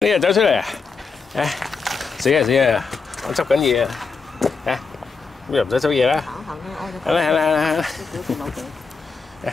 呢日走出嚟啊！唉，死啊死啊！我执紧嘢啊！啊，咁又唔使执嘢啦。行行啦，我哋系啦系啦系啦，少少冇嘅。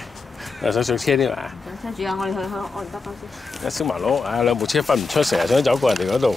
又想上车添啊！上车住啊！我哋去去安德包先。阿小麻佬啊，两部车分唔出，成日想走过人哋嗰度。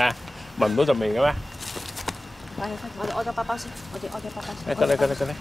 啊，闻唔到阵味嘅咩？快去快！我哋安德包包先，我哋安德包包先。诶得啦得啦得啦，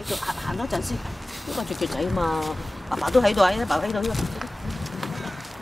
你做行行多阵先，呢个雀雀仔嘛，阿爸都喺度啊，阿爸喺度呢个。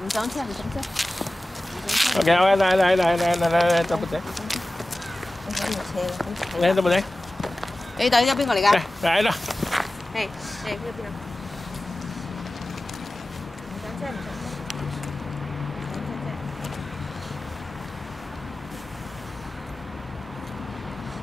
唔上车唔上车。 OK OK，嚟嚟嚟嚟嚟嚟，执部仔，你喺度车啦。嚟执部仔，你第一边个嚟嚟㗎？嚟啦！系系呢边啊。唔上车唔上车。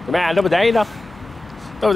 做咩啊？执部仔咯，执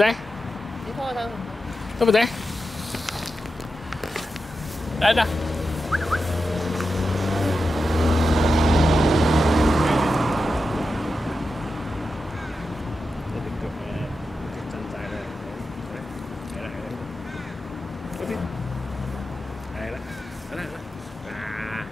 部仔，你拖我手。执部仔，嚟啦！系啦，系啦，啊，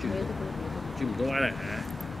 转转唔到弯啦吓！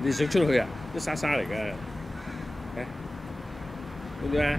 你想出去啊？啲沙沙嚟㗎，诶，咁点啊？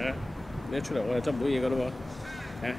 吓！你一出嚟我就执唔到嘢㗎咯喎，吓！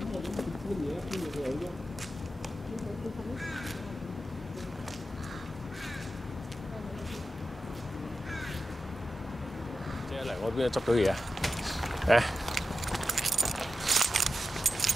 咁我点搬嘢啊？搬嘢佢有喐。即系嚟我边度执到嘢啊？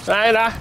诶，嚟啦！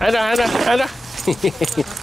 喺度喺度喺度！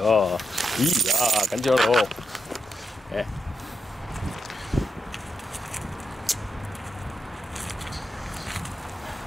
어, 이야, 간절로. 예.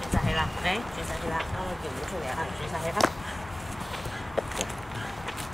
주사해라. 네, 주사해라. 어, 기분 좋아요. 주사해라.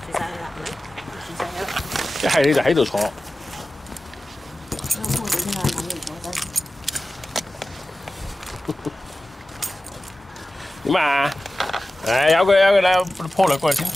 주사해라. 네, 주사해라. cái hay đấy là hay đồ sọ nhưng mà đấy áo cái áo cái đã phô lại qua xin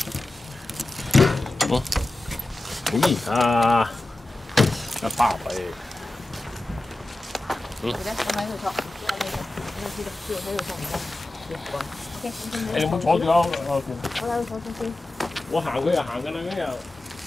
Ui, à, nó bảo vậy. Ừ. Em muốn chọn gì không? Ủa hàng cái hàng cái này cái nào?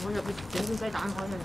Tôi nhập cái cái đạn khỏi này.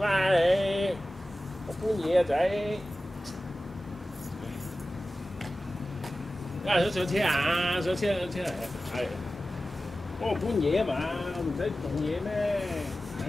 Ba đi. Có gì à chạy? 啊！我我喺度坐先先，我行佢又行㗎啦，咁又。我入去整啲鸡蛋海咪出住出嚟。点啊你？我搬嘢啊仔。有人想上车啊？上车上车嚟啊！系。帮我搬嘢啊嘛，唔使做嘢咩？吓？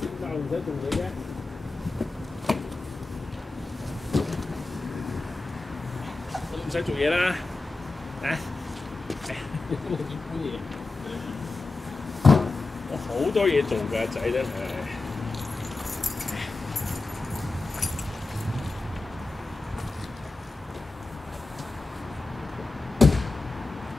点解唔使做嘢嘅？我唔使做嘢啦。啊？我点搬嘢？我好多嘢做㗎，仔真系。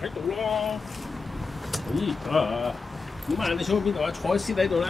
喺度咯。咦啊！點啊？你想去邊度啊？坐喺師弟度啦。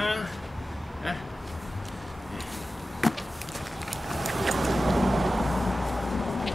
啊！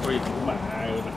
可以點啊？嗰度。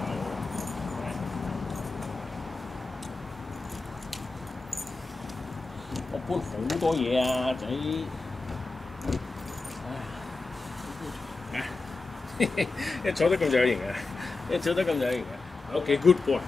我搬好多嘢啊，仔。啊！一坐得咁有型啊！一坐得咁有型啊！OK good boy。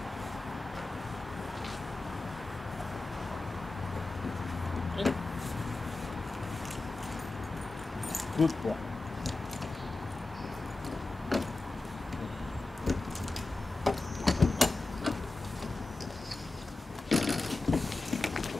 Good boy。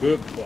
Good boy。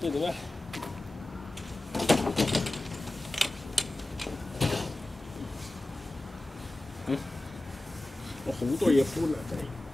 呢度咧，嗯，我好多嘢搬啊，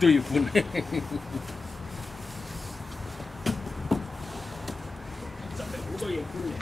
对付呢，你真係好多嘢觀念。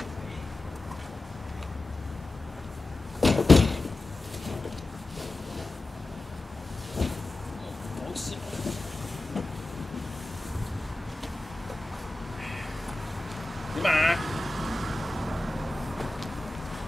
你。點啊？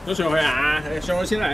都上去啊，上去先啦。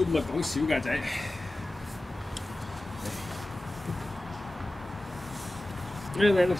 都唔係講少㗎仔。嚟嚟嚟！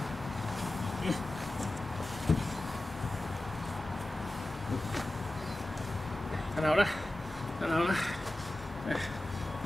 睇下啦，睇下啦，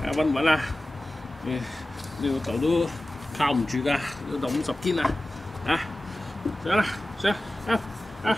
誒，穩唔穩啊？誒，呢個頭都靠唔住㗎，呢度五十肩啊！啊，上啦，上啊啊啊！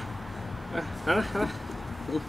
行啦行啦，嗯。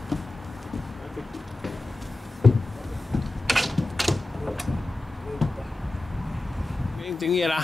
整嘢啦，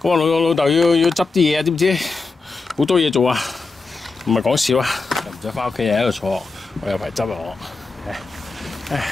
咁我老老老豆要要執啲嘢啊，知唔知？好多嘢做啊，唔係講笑啊，又唔使翻屋企又喺度坐，我有排執啊我。唉唉。唉。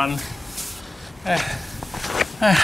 man. Eh. eh.